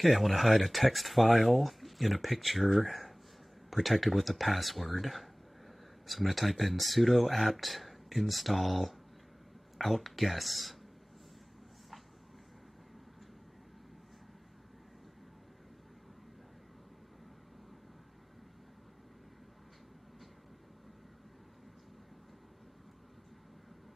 Okay, I want to hide a text file in a picture protected with a password. So I'm going to type in sudo apt install outguess.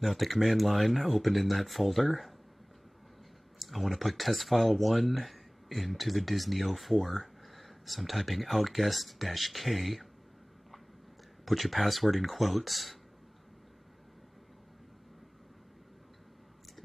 Now the command line opened in that folder, I want to put test file 1 into the Disney 04. So I'm typing outguess-k. Put your password in quotes.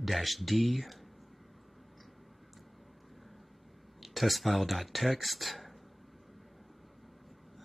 Dash D. Test file.txt.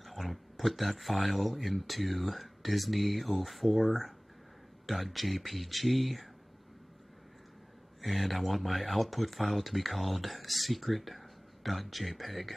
I want to put that file into Disney 04 .jpg and I want my output file to be called secret.jpg.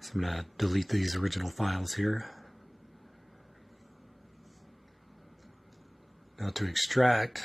So I'm going to delete these original files here. Now to extract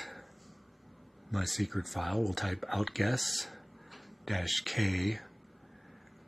my secret file, we'll type outguess-k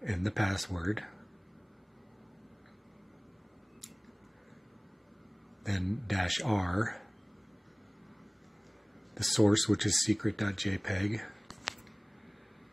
and the password. Then dash R, the source, which is secret.jpg.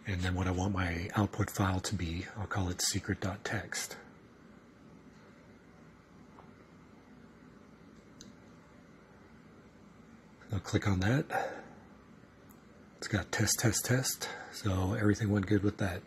And then what I want my output file to be, I'll call it secret.txt. I'll click on that. It's got test, test, test. So everything went good with that.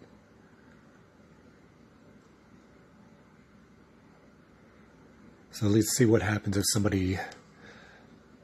So let's see what happens if somebody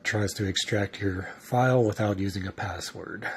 tries to extract your file without using a password.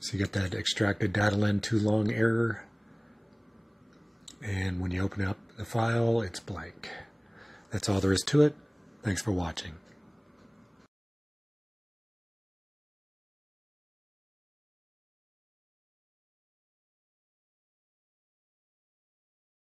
So you get that extracted data len too long error. And when you open up the file, it's blank. That's all there is to it. Thanks for watching.